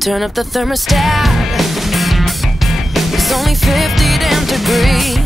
Turn up the thermostat. It's only 50 damn degrees.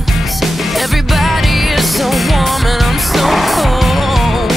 Everybody is so warm and I'm so cold.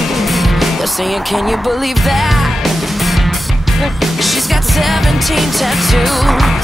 They're saying, can you believe that? She's got 17 tattoos.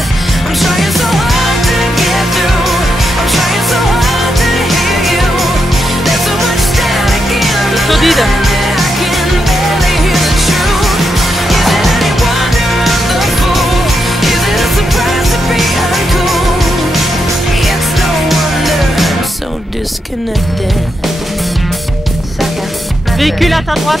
Véhicule à ta droite.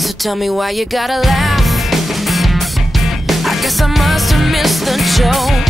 So tell me why you gotta laugh. I guess I must have missed the joke.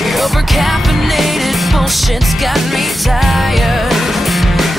Your overcaffeinated bullshit's got me tired.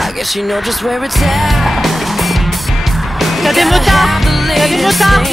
I guess you know just where it's at. You T'as des motards! T'as des motards!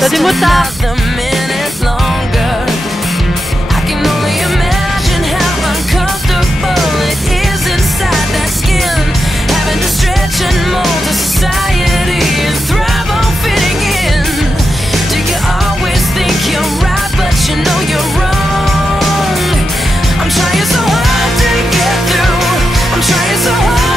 T'as des motards!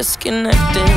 disconnected.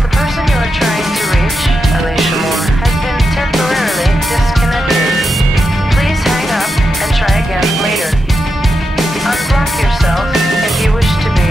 The person you are trying to reach, Alicia Moore, has been temporarily disconnected. Please hang up and try again later. Unblock yourself if you wish to be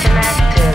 connected.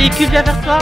véhicule vient vers toi.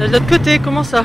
De l'autre côté, comment ça?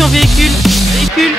Attention véhicule, véhicule.